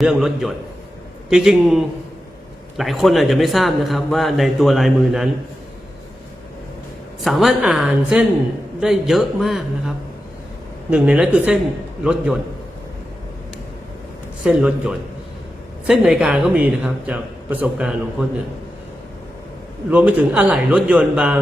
เรื่องรถยนต์ จริงๆหลายคนอาจจะไม่ทราบนะครับว่าในตัวลายมือนั้น สามารถอ่านเส้นได้เยอะมากนะครับ หนึ่งในนั้นคือเส้นรถยนต์ เส้นรถยนต์ เส้นนาฬิกาก็มีนะครับ จากประสบการณ์ของคนเนี่ยรวมไปถึงอะไหล่รถยนต์บาง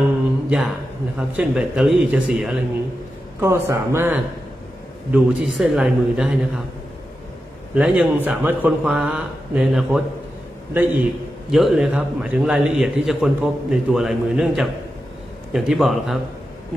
อย่างนะครับ เช่นแบตเตอรี่จะเสียอะไรนี้ ก็สามารถดูที่เส้นลายมือได้นะครับ และยังสามารถค้นคว้าในอนาคตได้อีกเยอะเลยครับ หมายถึงรายละเอียดที่จะค้นพบในตัวลายมือเนื่องจากอย่างที่บอกครับ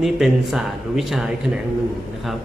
นี่เป็นศาสตร์หรือวิชาแขนงหนึ่งนะครับ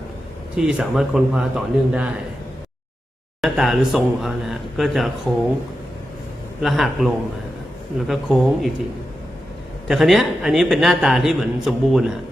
ที่สามารถค้นคว้าต่อเนื่องได้ หน้าตาหรือทรงของเขานะฮะก็จะโค้งและหักลงนะแล้วก็โค้งอีกทีแต่ครั้นี้อันนี้เป็นหน้าตาที่เหมือนสมบูรณ์นะ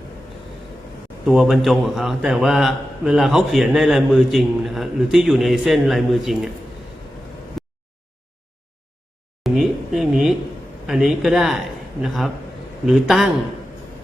ตัวบรรจงของเขาแต่ว่าเวลาเขาเขียนในลายมือจริงนะฮะหรือที่อยู่ในเส้นลายมือจริงเนี่ยอย่างนี้อย่างนี้ อันนี้ก็ได้นะครับ หรือตั้ง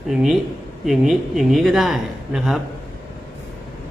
อย่างนี้อย่างนี้อย่างนี้ก็ได้นะครับ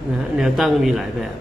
นะแนวตั้งก็มีหลายแบบ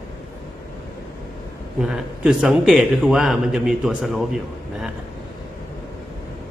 นะฮะจุดสังเกตก็คือว่ามันจะมีตัวสโลปอยู่นะฮะ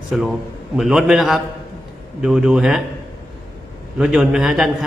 สโลปเหมือนรถไหมนะครับ ดูดูฮะรถยนต์ไหมฮะด้านข้าง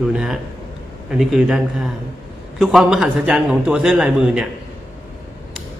ดูนะฮะ อันนี้คือด้านข้าง คือความมหัศจรรย์ของตัวเส้นลายมือเนี่ย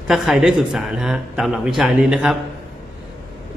ถ้าใครได้ศึกษานะฮะ ตามหลักวิชานี้นะครับ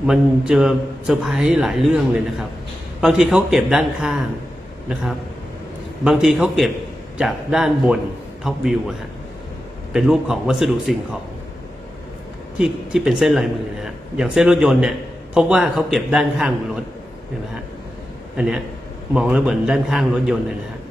มันเจอเซอร์ไพรส์หลายเรื่องเลยนะครับ บางทีเขาเก็บด้านข้างนะครับ บางทีเขาเก็บจากด้านบนท็อปวิวฮะ เป็นรูปของวัสดุสิ่งของที่ที่เป็นเส้นลายมือนะฮะ อย่างเส้นรถยนต์เนี่ย พบว่าเขาเก็บด้านข้างของรถเห็นไหมฮะ อันเนี้ย มองแล้วเหมือนด้านข้างรถยนต์เลยนะฮะ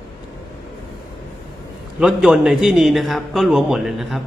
รถยนต์ในที่นี้นะครับ ก็รวมหมดเลยนะครับ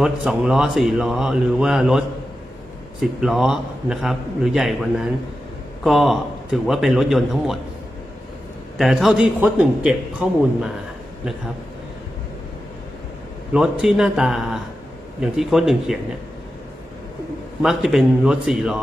รถสองล้อสี่ล้อ หรือว่ารถสิบล้อนะครับ หรือใหญ่กว่านั้น ก็ถือว่าเป็นรถยนต์ทั้งหมด แต่เท่าที่โค้ดหนึ่งเก็บข้อมูลมานะครับ รถที่หน้าตาอย่างที่โค้ดหนึ่งเขียนเนี่ย มักจะเป็นรถสี่ล้อ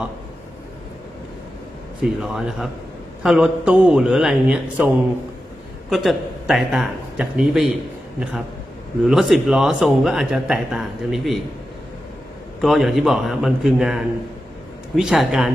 สี่ล้อนะครับ ถ้ารถตู้หรืออะไรเงี้ยทรงก็จะแตกต่างจากนี้ไปอีกนะครับ หรือรถสิบล้อทรงก็อาจจะแตกต่างจากนี้ไปอีก ก็อย่างที่บอกฮะมันคืองานวิชาการ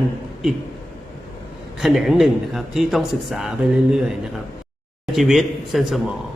อีกแขนงหนึ่งนะครับ ที่ต้องศึกษาไปเรื่อยๆนะครับ ชีวิตเส้นสมอง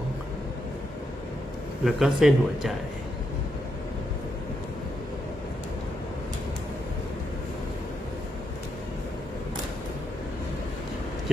แล้วก็เส้นหัวใจ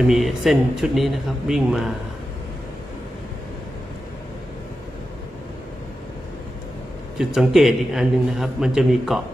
จะมีเส้นชุดนี้นะครับ วิ่งมา จุดสังเกตอีกอันหนึ่งนะครับ มันจะมีเกาะ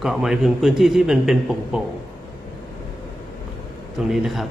เกาะหมายถึงพื้นที่ที่มันเป็นโป่งๆตรงนี้นะครับ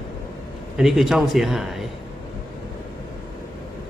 อันนี้คือช่องเสียหาย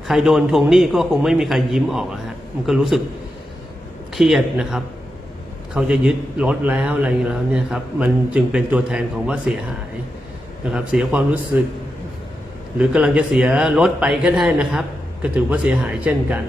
ใครโดนทวงหนี้ก็คงไม่มีใครยิ้มออกอะฮะมันก็รู้สึกเครียดนะครับ เขาจะยึดรถแล้วอะไรอย่างแล้วเนี่ยครับมันจึงเป็นตัวแทนของว่าเสียหายนะครับ เสียความรู้สึก หรือกำลังจะเสียรถไปก็ได้นะครับ ก็ถือว่าเสียหายเช่นกัน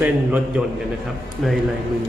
เส้นรถยนต์กันนะครับ ในลายมือ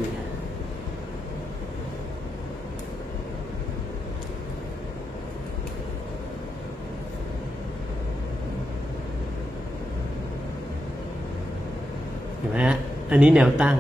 เห็นไหมฮะอันนี้แนวตั้ง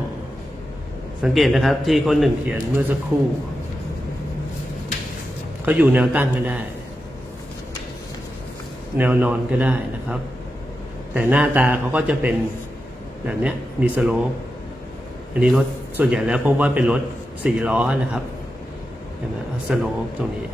สังเกตนะครับที่คนหนึ่งเขียนเมื่อสักครู่เขาอยู่แนวตั้งก็ได้ แนวนอนก็ได้นะครับ แต่หน้าตาเขาก็จะเป็นแบบนี้มีสโลปอันนี้รถส่วนใหญ่แล้วพบว่าเป็นรถสี่ล้อนะครับเห็นไหมสโลปตรงนี้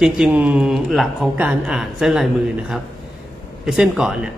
จริงๆหลักของการอ่านเส้นลายมือนะครับไอเส้นเกาะเนี่ย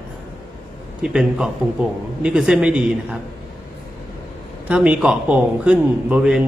ที่เป็นเกาะโป่งๆนี่คือเส้นไม่ดีนะครับ ถ้ามีเกาะโป่งขึ้นบริเวณ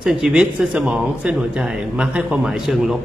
เส้นชีวิตเส้นสมองเส้นหัวใจมักให้ความหมายเชิงลบ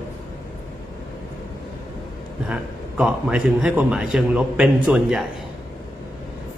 นะฮะเกาะหมายถึงให้ความหมายเชิงลบเป็นส่วนใหญ่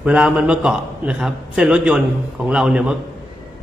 เวลามันมาเกาะนะครับ เส้นรถยนต์ของเราเนี่ยมา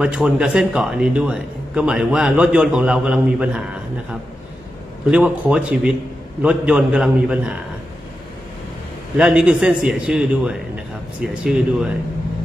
มาชนกับเส้นเกาะอันนี้ด้วย ก็หมายว่ารถยนต์ของเรากำลังมีปัญหานะครับเรียกว่าโค้ดชีวิต รถยนต์กำลังมีปัญหา และอันนี้คือเส้นเสียชื่อด้วยนะครับ เสียชื่อด้วย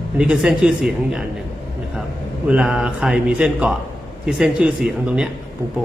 อันนี้คือเส้นชื่อเสียงอีกอันหนึ่ง ครับเวลาใครมีเส้นเกาะที่เส้นชื่อเสียงตรงเนี้ยปูโป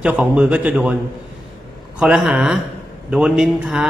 เจ้าของมือก็จะโดนคอรหา โดนนินทา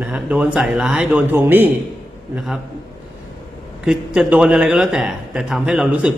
นะฮะโดนใส่ร้ายโดนทวงหนี้นะครับ คือจะโดนอะไรก็แล้วแต่ แต่ทำให้เรารู้สึก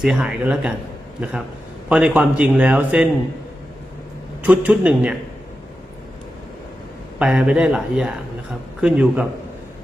เสียหายก็แล้วกันนะครับ เพราะในความจริงแล้วเส้นชุดชุดหนึ่งเนี่ยแปลไปได้หลายอย่างนะครับ ขึ้นอยู่กับ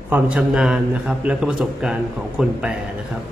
ความชำนาญนะครับ และก็ประสบการณ์ของคนแปลนะครับ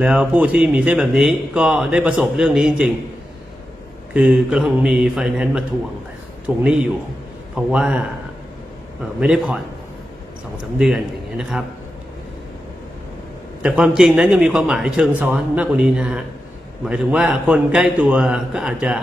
แล้วผู้ที่มีเส้นแบบนี้ก็ได้ประสบเรื่องนี้จริง ๆ คือกำลังมีไฟแนนซ์มาทวงทวงหนี้อยู่ เพราะว่าไม่ได้ผ่อนสองสาเดือนอย่างเงี้ยนะครับ แต่ความจริงนั้นยังมีความหมายเชิงซ้อนมากกว่านี้นะฮะหมายถึงว่าคนใกล้ตัวก็อาจจะ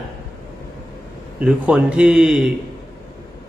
หรือคนที่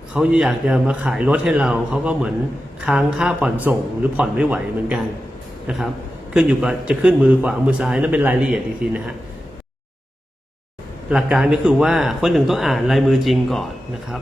เขาอยากจะมาขายรถให้เรา เขาก็เหมือนค้างค่าผ่อนส่ง หรือผ่อนไม่ไหวเหมือนกันนะครับ ขึ้นอยู่กับจะขึ้นมือขวามือซ้ายนั่นเป็นรายละเอียดอีกทีนะฮะหลักการก็คือว่าคนหนึ่งต้องอ่านลายมือจริงก่อนนะครับ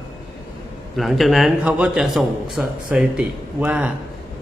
หลังจากนั้นเขาก็จะส่งสสถิติว่า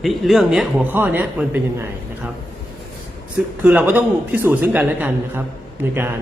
เฮ้ยเรื่องนี้หัวข้อนี้มันเป็นยังไงนะครับคือเราก็ต้องพิสูจน์ซึ่งกันและกันนะครับ ในการ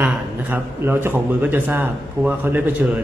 อ่านนะครับแล้วเจ้าของมือก็จะทราบ เพราะว่าเขาได้เผชิญ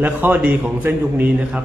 และข้อดีของเส้นยุคนี้นะครับ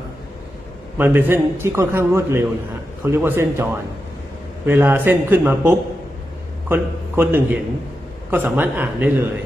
มันเป็นเส้นที่ค่อนข้างรวดเร็วนะฮะเขาเรียกว่าเส้นจร เวลาเส้นขึ้นมาปุ๊บคนคนหนึ่งเห็นก็สามารถอ่านได้เลย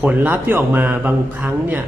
ผลลัพธ์ที่ออกมาบางครั้งเนี่ย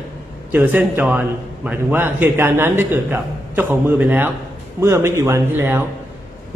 เจอเส้นจร หมายถึงว่าเหตุการณ์นั้นได้เกิดกับเจ้าของมือไปแล้ว เมื่อไม่กี่วันที่แล้ว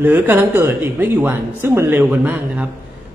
หรือกำลังเกิดอีกไม่กี่วัน ซึ่งมันเร็วกันมากนะครับ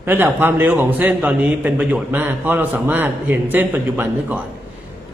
ระดับความเร็วของเส้นตอนนี้เป็นประโยชน์มาก เพราะเราสามารถเห็นเส้นปัจจุบันได้ก่อน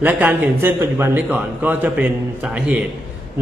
และการเห็นเส้นปัจจุบันได้ก่อนก็จะเป็นสาเหตุ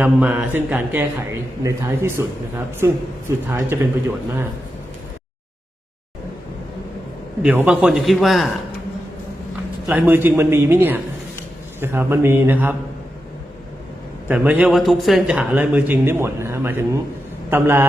นำมาซึ่งการแก้ไขในท้ายที่สุดนะครับ ซึ่งสุดท้ายจะเป็นประโยชน์มาก เดี๋ยวบางคนจะคิดว่า ลายมือจริงมันมีไหมเนี่ยนะครับ มันมีนะครับ แต่ไม่ใช่ว่าทุกเส้นจะหาลายมือจริงได้หมดนะฮะหมายถึงตำรา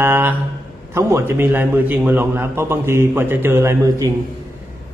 ทั้งหมดจะมีลายมือจริงมารองรับ เพราะบางทีกว่าจะเจอลายมือจริง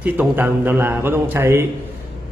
ที่ตรงตามตำราก็ต้องใช้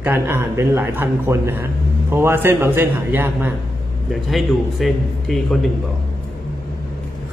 การอ่านเป็นหลายพันคนนะฮะเพราะว่าเส้นบางเส้นหายากมาก เดี๋ยวจะให้ดูเส้นที่คนหนึ่งบอก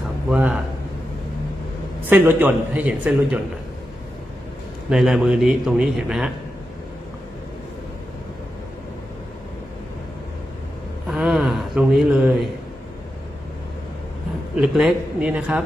ครับว่า เส้นรถยนต์ให้เห็นเส้นรถยนต์ก่อนในลายมือนี้ตรงนี้เห็นไหมฮะอ่าตรงนี้เลย เล็กๆนี่นะครับ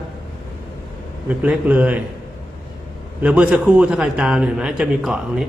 เล็กๆเลยแล้วเมื่อสักครู่ถ้าใครตามเห็นไหมจะมีเกาะตรงนี้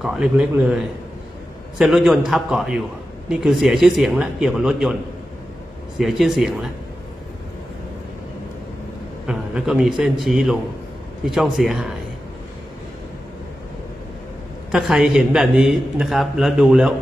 เกาะเล็กๆเลย เส้นรถยนต์ทับเกาะอยู่ นี่คือเสียชื่อเสียงแล้วเกี่ยวกับรถยนต์ เสียชื่อเสียงแล้วอ่าแล้วก็มีเส้นชี้ลงที่ช่องเสียหาย ถ้าใครเห็นแบบนี้นะครับ แล้วดูแล้ว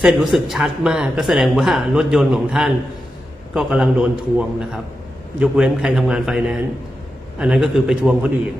เส้นรู้สึกชัดมาก ก็แสดงว่ารถยนต์ของท่านก็กำลังโดนทวงนะครับ ยกเว้นใครทำงานไฟแนนซ์อันนั้นก็คือไปทวงคนอื่น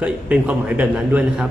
ก็เป็นความหมายแบบนั้นด้วยนะครับ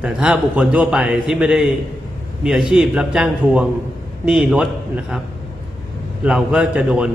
แต่ถ้าบุคคลทั่วไปที่ไม่ได้มีอาชีพรับจ้างทวง หนี้รถนะครับ เราก็จะโดน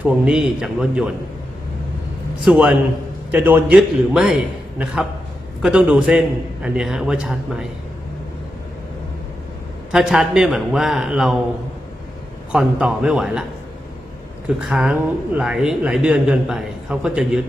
ทวงหนี้จากรถยนต์ ส่วนจะโดนยึดหรือไม่นะครับ ก็ต้องดูเส้นอันนี้ฮะว่าชัดไหม ถ้าชัดเนี่ยหมายว่าเราผ่อนต่อไม่ไหวละ คือค้างหลายหลายเดือนเกินไป เขาก็จะยึด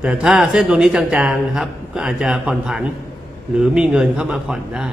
แต่ถ้าเส้นตรงนี้จางๆนะครับ ก็อาจจะผ่อนผัน หรือมีเงินเข้ามาผ่อนได้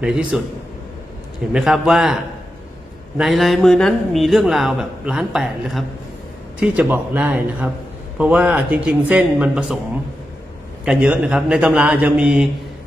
ในที่สุด เห็นไหมครับว่าในลายมือนั้นมีเรื่องราวแบบล้านแปดนะครับ ที่จะบอกได้นะครับ เพราะว่าจริง ๆ เส้นมันผสมกันเยอะนะครับ ในตำราอาจจะมี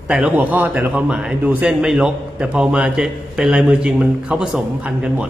แต่ละหัวข้อแต่ละความหมายดูเส้นไม่ลก แต่พอมาจะเป็นลายมือจริงมันเขาผสมพันกันหมด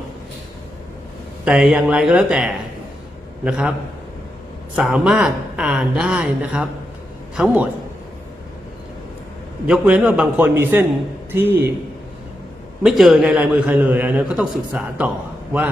แต่อย่างไรก็แล้วแต่นะครับ สามารถอ่านได้นะครับ ทั้งหมด ยกเว้นว่าบางคนมีเส้นที่ ไม่เจอในลายมือใครเลยอันนั้นก็ต้องศึกษาต่อว่า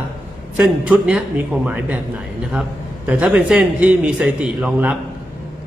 เส้นชุดนี้มีความหมายแบบไหนนะครับ แต่ถ้าเป็นเส้นที่มีสถิติรองรับ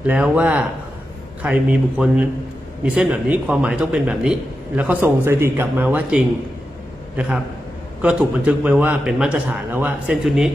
แล้วว่าใครมีบุคคลมีเส้นแบบนี้ความหมายต้องเป็นแบบนี้ แล้วก็ส่งสถิติกลับมาว่าจริงนะครับ ก็ถูกบันทึกไว้ว่าเป็นมาตรฐานแล้วว่าเส้นชุดนี้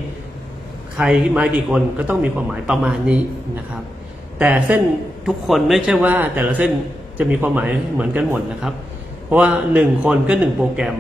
ใครมากี่คนก็ต้องมีความหมายประมาณนี้นะครับ แต่เส้นทุกคนไม่ใช่ว่าแต่ละเส้นจะมีความหมายเหมือนกันหมดนะครับ เพราะว่าหนึ่งคนก็หนึ่งโปรแกรม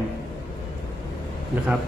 นะครับ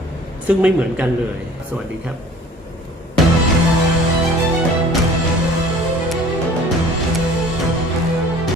ซึ่งไม่เหมือนกันเลย สวัสดีครับ